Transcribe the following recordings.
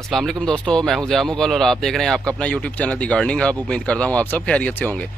वालेकुम दोस्तों, मैं हूँ ज़िया मुगल और आप देख रहे हैं आपका अपना YouTube channel the gardening hub उम्मीद करता हूँ आप सब खैरियत से होंगे।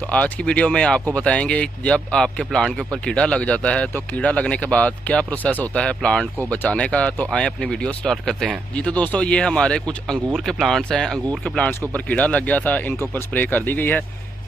तो आज की वीडियो में आपको बताएँगे जब आपके प्लांट के ऊपर कीड़ा लग जाता है तो कीड़ा लगने के बाद क्या प्रोसेस होता है प्लांट को बचाने का? तो आए अपनी वीडियो स्टार्ट करते हैं। जी तो दोस्तों, ये हमारे कुछ अंगूर के प्लांट्स हैं। अंगूर के प्लांट्स के ऊपर कीड़ा लग गया था, इनके ऊपर स्प्रे कर दी गई है।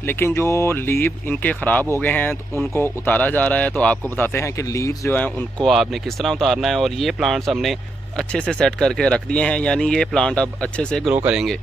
लेकिन जो लीव इनके ख़राब हो गए हैं तो उनको उतारा जा रहा है। तो आपको बताते हैं कि लीव्स जो हैं, उनको आपने किस तरह उतारना है? और ये प्लांट्स हमने अच्छे से सेट करके रख दिए हैं, यानी ये प्लांट अब अच्छे से ग्रो करेंगे।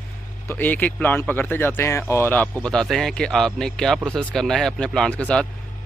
तो एक एक प्लांट पकड़ते जाते हैं और आपको बताते हैं कि आपने क्या प्रोसेस करना है अपने प्लांट्स के साथ।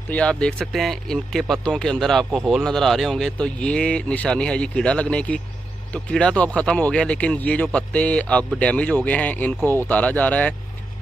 तो ये आप देख सकते हैं, इनके पत्तों के अंदर आपको होल नज़र आ रहे होंगे। तो ये निशानी है जी कीड़ा लगने की। तो कीड़ा तो अब ख़त्म हो गया, लेकिन ये जो पत्ते अब डैमेज हो गए हैं, इनको उतारा जा रहा है।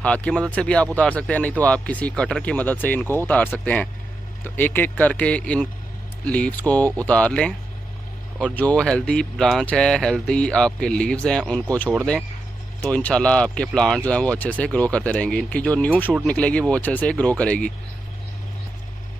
हाथ की मदद से भी आप उतार सकते हैं, नहीं तो आप किसी कटर की मदद से इनको उतार सकते हैं। तो एक एक करके इन लीव्स को उतार लें। और जो हेल्दी ब्रांच है हेल्दी आपके लीव्स हैं, उनको छोड़ दें। तो इंशाल्लाह आपके प्लांट जो हैं, वो अच्छे से ग्रो करते रहेंगे। इनकी जो न्यू शूट निकलेगी, वो अच्छे से ग्रो करेगी।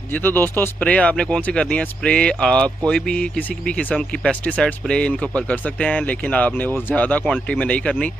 जी तो दोस्तों स्प्रे आपने कौन सी करनी है? स्प्रे आप कोई भी, किसी भी किस्म की पेस्टिसाइड स्प्रे इनके ऊपर कर सकते हैं, लेकिन आपने वो ज़्यादा क्वांटिटी में नहीं करनी।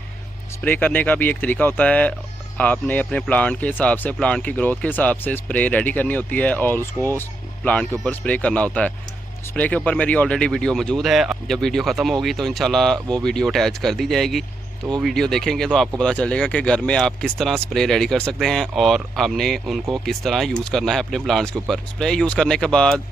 स्प्रे करने का भी एक तरीका होता है। आपने अपने प्लांट के हिसाब से प्लांट की ग्रोथ के हिसाब से स्प्रे रेडी करनी होती है और उसको प्लांट के ऊपर स्प्रे करना होता है। स्प्रे के ऊपर मेरी ऑलरेडी वीडियो मौजूद है। जब वीडियो ख़त्म होगी तो इंशाल्लाह वो वीडियो अटैच कर दी जाएगी। तो वो वीडियो देखेंगे तो आपको पता चलेगा कि घर में आप किस तरह स्प्रे रेडी कर सकते हैं और हमने उनको किस तरह यूज़ करना है अपने प्लांट्स के ऊपर। स्प्रे यूज़ करने के बाद,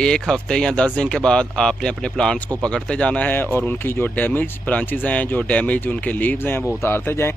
एक हफ़्ते या दस दिन के बाद आपने अपने प्लांट्स को पकड़ते जाना है और उनकी जो डैमेज ब्रांचेज हैं, जो डैमेज उनके लीव्स हैं, वो उतारते जाएँ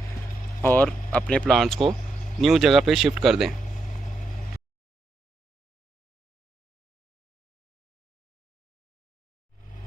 और अपने प्लांट्स को न्यू जगह पे शिफ्ट कर दें।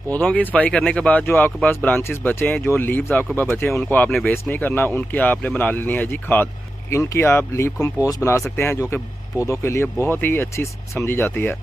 पौधों की सफ़ाई करने के बाद जो आपके पास ब्रांचेस बचे हैं, जो लीव्स आपके पास बचे हैं, उनको आपने वेस्ट नहीं करना, उनकी आपने बना लेनी है जी खाद। इनकी आप लीव कंपोस्ट बना सकते हैं, जो कि पौधों के लिए बहुत ही अच्छी समझी जाती है।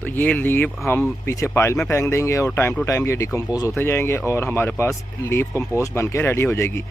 तो ये लीव हम पीछे पाइल में फेंक देंगे और टाइम टू टाइम ये डिकम्पोज होते जाएँगे और हमारे पास लीव कम्पोस्ट बन के रेडी हो जाएगी।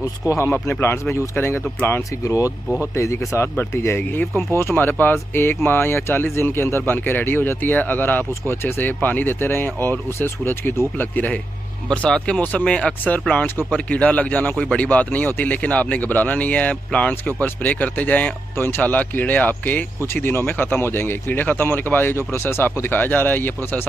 उसको हम अपने प्लांट्स में यूज़ करेंगे तो प्लांट्स की ग्रोथ बहुत तेज़ी के साथ बढ़ती जाएगी। लीव कंपोस्ट हमारे पास एक माह या चालीस दिन के अंदर बन के रेडी हो जाती है। अगर आप उसको अच्छे से पानी देते रहें और उसे सूरज की धूप लगती रहे। बरसात के मौसम में अक्सर प्लांट्स के ऊपर कीड़ा लग जाना कोई बड़ी बात नहीं होती, लेकिन आपने घबराना नहीं है। प्लांट्स के ऊपर स्प्रे करते जाएँ तो इंशाल्लाह कीड़े आपके कुछ ही दिनों में ख़त्म हो जाएँगे। कीड़े ख़त्म होने के बाद ये जो प्रोसेस आपको दिखाया जा रहा है, ये प्रोसेस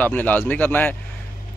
आपने लाजमी करना है,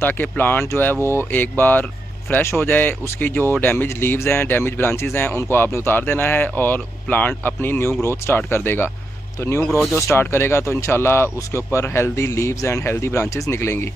ताकि प्लांट जो है वो एक बार फ्रेश हो जाए, उसकी जो डैमेज लीव्स हैं डैमेज ब्रांचेस हैं, उनको आपने उतार देना है और प्लांट अपनी न्यू ग्रोथ स्टार्ट कर देगा। तो न्यू ग्रोथ जो स्टार्ट करेगा तो इंशाल्लाह उसके ऊपर healthy leaves and healthy branches निकलेंगी।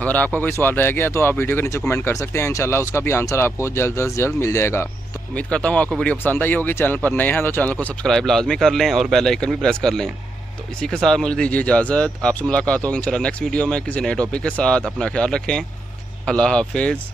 अगर आपका कोई सवाल रह गया तो आप वीडियो के नीचे कमेंट कर सकते हैं, इंशाल्लाह उसका भी आंसर आपको जल्द अज जल्द मिल जाएगा। तो उम्मीद करता हूँ आपको वीडियो पसंद आई होगी। चैनल पर नए हैं तो चैनल को सब्सक्राइब लाजमी कर लें और बेल आइकन भी प्रेस कर लें। तो इसी के साथ मुझे दीजिए इजाज़त। आपसे मुलाकात होगी इंशाल्लाह नेक्स्ट वीडियो में किसी नए टॉपिक के साथ। अपना ख्याल रखें। अल्लाह हाफिज़।